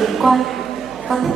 vượt qua và tiếp theo.